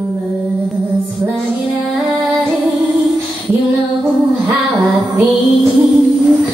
Numbers flying high, you know how I feel.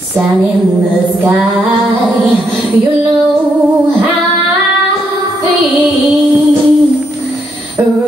Sun in the sky, you know how I feel.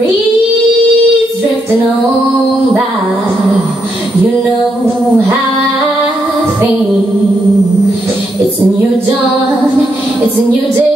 Reeds drifting on by, you know how I feel. It's a new dawn, it's a new day,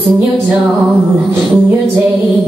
It's a new dawn, a new day,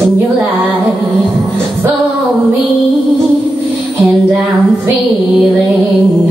a new life for me, and I'm feeling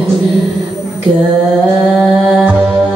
good. Oh,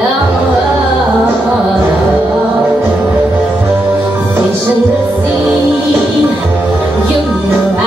oh, oh. Fish in the sea, you know I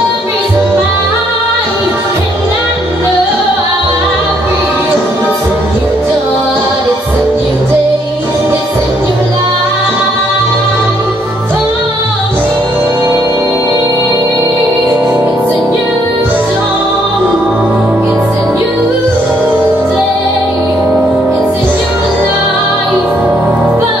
Bye.